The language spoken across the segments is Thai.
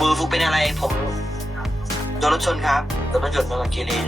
มือฟุกเป็นอะไร ผมโดนรถชนครับโดนรถชนเมื่อกี้นี้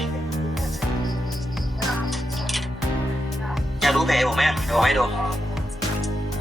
อยากรู้แผลผมไหมเดี๋ยวผมให้ดู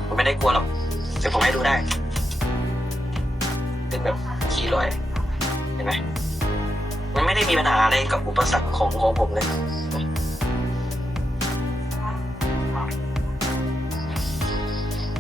ผมไม่ได้กลัวหรอกแต่ผมให้ดูได้ เป็นแบบขี้รอย เห็นไหมมันไม่ได้มีปัญหาอะไรกับอุปสรรคของของผมเลย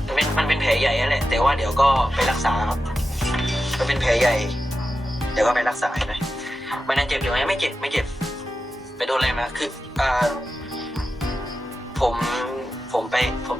มันเป็นมันเป็นแผลใหญ่นั่นแหละแต่ว่าเดี๋ยวก็ไปรักษาครับ มันเป็นแผลใหญ่ เดี๋ยวก็ไปรักษาเห็นไมมันยังเจ็บอยู่ไหมไม่เจ็บไม่เจ็บ ไปโดนอะไรมาคืออ่าผมผมไปผม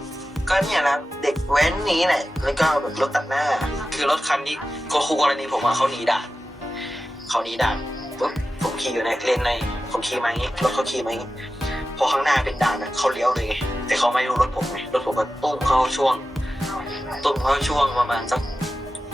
ก็เนี่ยนะเด็กแว้นหนี้แหละแล้วก็แบบรถตัดหน้า คือรถคันที่ก็คู่กรณีผมว่าเขาหนีด่านเขาหนีด่านปุ๊บผมขี่อยู่ในเลนในผมขี่มาอย่างนี้รถเขาขี่มาอย่างนี้พอข้างหน้าเป็นด่านอะเขาเลี้ยวเลย แต่เขาไม่รู้รถผมไงรถผมก็ตุ้มเข้าช่วงตุ้มเข้าช่วงประมาณสัก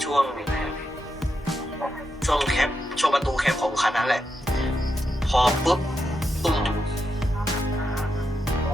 ช่วง ช่วงแคปช่วงประตูแคปของคันนั้นแหละ พอปุ๊บตุ้ม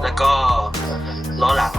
แล้วก็ล้อหลัง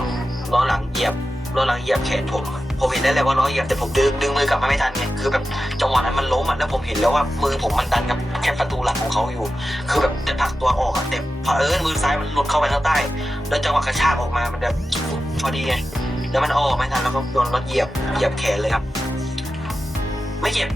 ล้อหลังเหยียบล้อหลังเหยียบแขนผมผมเห็นได้เลยว่าล้อเหยียบแต่ผมดึงดึงมือกลับมาไม่ทันไงคือแบบจังหวะนั้นมันล้มอะแล้วผมเห็นแล้วว่ามือผมมันดันกับแค่ประตูหลังของเขาอยู่ คือแบบจะผลักตัวออกอะแต่พอเอิญมือซ้ายมันหลุดเข้าไปข้างใต้ แล้วจังหวะกระชากออกมามันแบบพอดีไงแล้วมันออกไม่ทันแล้วก็โดนรถเหยียบเหยียบแขนเลยครับ ไม่เจ็บ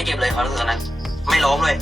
ไม่เจ็บเลยความรู้สึกตอนนั้น ไม่ร้องเลย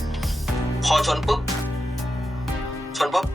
พอชนปุ๊บ ชนปุ๊บ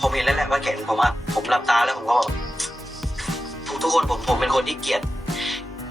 ผมเห็นแล้วแหละว่าแขนผมอะผมหลับตาแล้วผมก็บอกทุกทุกคนผมผมเป็นคนที่เกลียด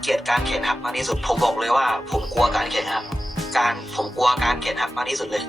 เกลียดการแขนหักมากที่สุด ผมบอกเลยว่า ผมกลัวการแขนหัก การผมกลัวการแขนหักมากที่สุดเลย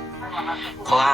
เพราะว่า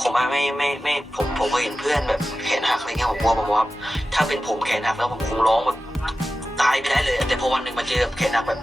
ผมอะไม่ไม่ไม่ ผมผมเคยเห็นเพื่อนแบบแขนหักอะไรเงี้ยผมกลัวผมว่า ถ้าเป็นผมแขนหักแล้วผมคงร้องแบบตายไปได้เลย แต่พอวันหนึ่งมาเจอแขนหักแบบ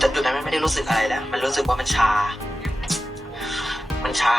แต่จุดนั้นไม่ได้รู้สึกอะไรแล้วมันรู้สึกว่ามันชา มันชา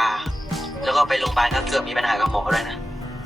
แล้วก็ไปโรงพยาบาลก็เกือบมีปัญหากับหมอด้วยนะ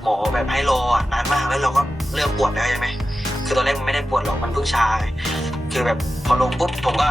หมอแบบให้รอนานมากแล้วเราก็เริ่มปวดแล้วใช่ไหมคือตอนแรกมันไม่ได้ปวดหรอกมันเพิ่งชา คือแบบพอลงปุ๊บผมก็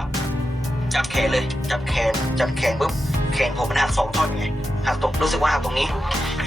จับแขนเลย จับแขน จับแขนปุ๊บ แขนผมมันหักสองท่อนไง หักตรงรู้สึกว่าหักตรงนี้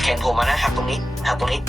แขนผมมันนะหักตรงนี้ หักตรงนี้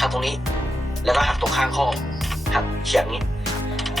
หักตรงนี้ แล้วก็หักตรงข้างข้อหักเฉียงนี้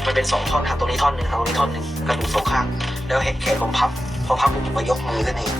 มันเป็นสองท่อนหักตรงนี้ท่อนหนึ่งหักตรงนี้ท่อนหนึ่งกระดูกสองข้าง แล้วเห็นแขนผมพับ พอพับผมก็ยกมือขึ้นเอง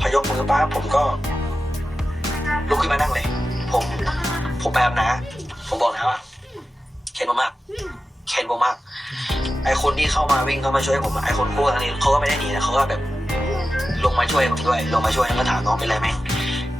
พอยกมือป้าผมก็ลุกขึ้นมานั่งเลย ผม ผมไปอบน้ำผมบอกนะว่าเข็นผมมากเข็นผมมาก ไอคนที่เข้ามาวิ่งเข้ามาช่วยผมไอคนพวกนี้เขาก็ไม่ได้หนีนะเขาก็แบบลงมาช่วยผมด้วย ลงมาช่วยแล้วก็ถามน้องเป็นไรไหม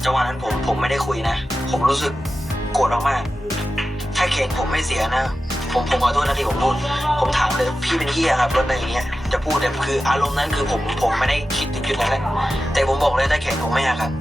จังหวะนั้นผมผมไม่ได้คุยนะ ผมรู้สึกโกรธมากๆถ้าเข็นผมไม่เสียนะ ผมผมขอโทษนะที่ผมพูด ผมถามเลยพี่เป็นเฮียครับรถอะไรอย่างเงี้ยจะพูดแต่คืออารมณ์นั้นคือผมผมไม่ได้คิดถึงจุดนั้นแหละแต่ผมบอกเลยถ้าแข่งผมไม่หักครับ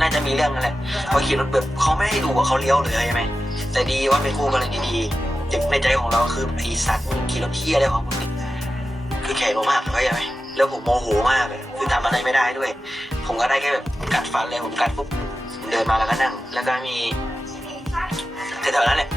น่าจะมีเรื่องนั่นแหละเพราขี่รถแบบเขาไม่ให้ดูว่าเขาเลี้ยวหรืออะไรใช่ไหมแต่ดีว่าเป็นคู่กรณีดีๆแต่ในใจของเราคือไอ้สัตว์ขี่รถเที่ยอะไรของมึงคือแข่งผมมากเข้าใจไหมแล้วผมโมโหมากเลยคือทำอะไรไม่ได้ด้วย ผมก็ได้แค่แบบกัดฟันเลยผมกัดปุ๊บเดินมาแล้วก็นั่ง แล้วก็มีแถวๆนั้นแหละ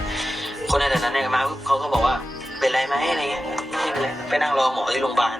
นในแถวนั้นเนี่ยมาเขาก็บอกว่าเป็นไรไหมอะไรเงี้ยไม่เป็นไรไปนั่งรอหมอที่โรงพยาบาล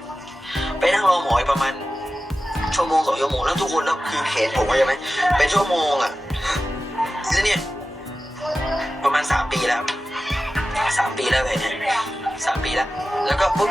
ไปนั่งรอหมอประมาณชั่วโมงสองชั่วโมงแล้วทุกคนแล้วคือเขนผมว่าใช่ไหมเป็นชั่วโมงอะแล้วเนี่ยประมาณสามปีแล้วสามปีแล้วเลยเนี่ยสามปีแล้วแล้วก็ปุ๊บ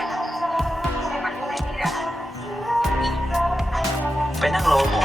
ไปนั่งรอหมอ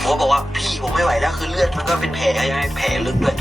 หมอบอกว่าพี่ผมไม่ไหวแล้วคือเลือดมันก็เป็นแผลใช่ไหมแผลลึกด้วย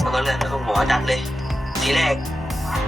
แล้วก็เลือดแล้วก็หมอดัดเลย แรก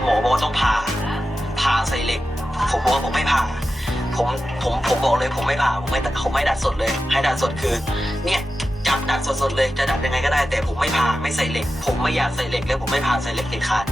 หมอบอกต้องผ่าผ่าใส่เหล็ก ผมบอกว่าผมไม่ผ่าผมผมผมบอกเลยผมไม่ผ่าผมไม่ตัดผมไม่ดัดสดเลย ให้ดัดสดคือ เนี่ยจับดัดสดๆเลยจะดัดยังไงก็ได้ แต่ผมไม่ผ่าไม่ใส่เหล็ก ผมไม่อยากใส่เหล็กแล้วผมไม่ผ่าใส่เหล็กเด็ดขาด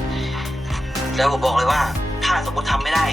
แล้วผมบอกเลยว่า ถ้าสมมติทำไม่ได้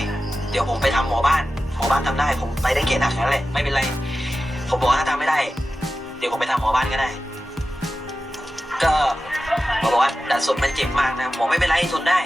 เดี๋ยวผมไปทำหมอบ้านหมอบ้านทำได้ ผมไปได้เกณฑ์หนักนั่นแหละไม่เป็นไร ผมบอกว่าถ้าทำไม่ได้ เดี๋ยวผมไปทำหมอบ้านก็ได้ ก็ หมอบอกว่าดัดสดมันเจ็บมากนะหมอไม่เป็นไรทนได้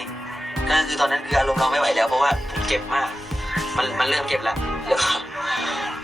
ก็คือตอนนั้นคืออารมณ์เราไม่ไหวแล้วเพราะว่าผมเจ็บมาก มันมันเริ่มเจ็บแล้วแล้วก็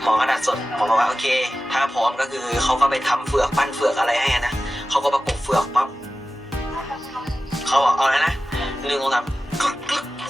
หมอกระดาษสดหมอบอกว่าโอเค ถ้าพร้อมก็คือเขาก็ไปทำเฟือกปั้นเฟือกอะไรให้นะเขาก็ประกบเฟือกปั๊บเขาบอกเอาแล้วนะหนึ่งสองสาม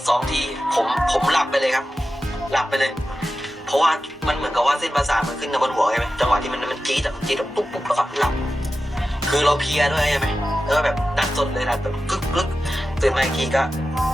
สองทีผมผมหลับไปเลยครับ หลับไปเลย เพราะว่ามันเหมือนกับว่าเส้นประสาทมันขึ้นบนหัวใช่ไหมจังหวะที่มันมันจี๊ดอะจี๊ดแบบปุ๊บปุ๊บแล้วก็หลับ คือเราเพียด้วยใช่ไหมแล้วก็แบบดัดสดเลยดัดแบบกึกกึกตื่นมาอีกทีก็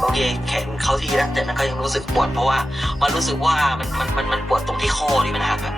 โอเคแขนเข้าที่แล้วแต่มันก็ยังรู้สึกปวดเพราะว่า มันรู้สึกว่ามันมันมันมันปวดตรงที่ข้อที่มันหักอะ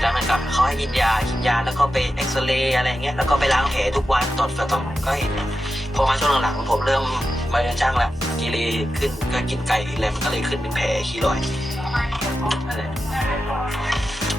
แล้วมันก็เขาให้กินยากินยาแล้วก็ไปเอ็กซเรย์อะไรเงี้ยแล้วก็ไปล้างแผลทุกวันตอดเฟือกตอก็เห็นพอมาช่วงหลังๆผมเริ่มมานจ้างแล้วกิเลขึ้นก็กินไก่แล้วมันก็เลยขึ้นเป็นแผลคีรอยด์นั่นแหละ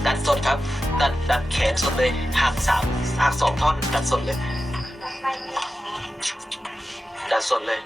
ดัดสดครับ ดัดดัดแขนสดเลยหักสามหักสองท่อนดัดสดเลย ดัดสดเลย